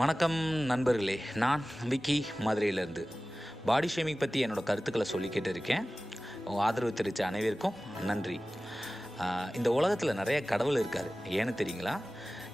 வணக்கம் நண்பர்களே. நான் விக்கி மதுரையிலேருந்து. பாடி ஷேமிங் பற்றி என்னோடய கருத்துக்களை சொல்லிக்கிட்டு இருக்கேன் ஆதரவு தெரிவித்த அனைவருக்கும் நன்றி. இந்த உலகத்தில் நிறைய கடவுள் இருக்கார். ஏன்னு தெரியுங்களா?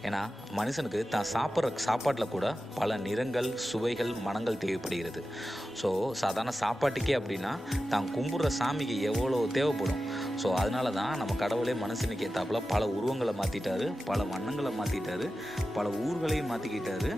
ஏன்னா மனுஷனுக்கு தான் சாப்பிட்ற சாப்பாட்டில் கூட பல நிறங்கள் சுவைகள் மனங்கள் தேவைப்படுகிறது. ஸோ சாதாரண சாப்பாட்டுக்கே அப்படின்னா தான் கும்பிட்ற சாமிக்கு எவ்வளோ தேவைப்படும்? ஸோ அதனால தான் நம்ம கடவுளே மனுஷனுக்கு ஏற்றாப்புல பல உருவங்களை மாற்றிட்டாரு பல வண்ணங்களை மாற்றிட்டாரு பல ஊர்களையும் மாற்றிக்கிட்டாரு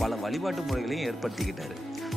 பல வழிபாட்டு முறைகளையும் ஏற்படுத்திக்கிட்டாரு.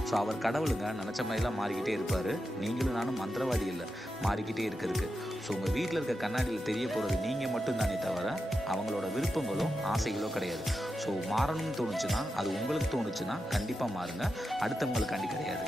ஸோ அவர் கடவுளுங்க நினச்ச மாதிரிலாம் மாறிக்கிட்டே இருப்பார். நீங்களும் நானும் மந்திரவாதி இல்லை மாறிக்கிட்டே இருக்கிறதுக்கு. ஸோ உங்கள் வீட்டில் இருக்க கண்ணாடியில் தெரிய போகிறது நீங்கள் மட்டும்தானே தவிர அவங்களோட விருப்பங்களோ ஆசைகளோ கிடையாது. ஸோ மாறணும்னு தோணுச்சுன்னா அது உங்களுக்கு தோணுச்சுன்னா கண்டிப்பாக மாறுங்க. அடுத்தவங்களுக்காண்டி கிடையாது.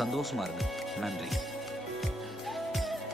சந்தோஷமாக இருங்க. நன்றி.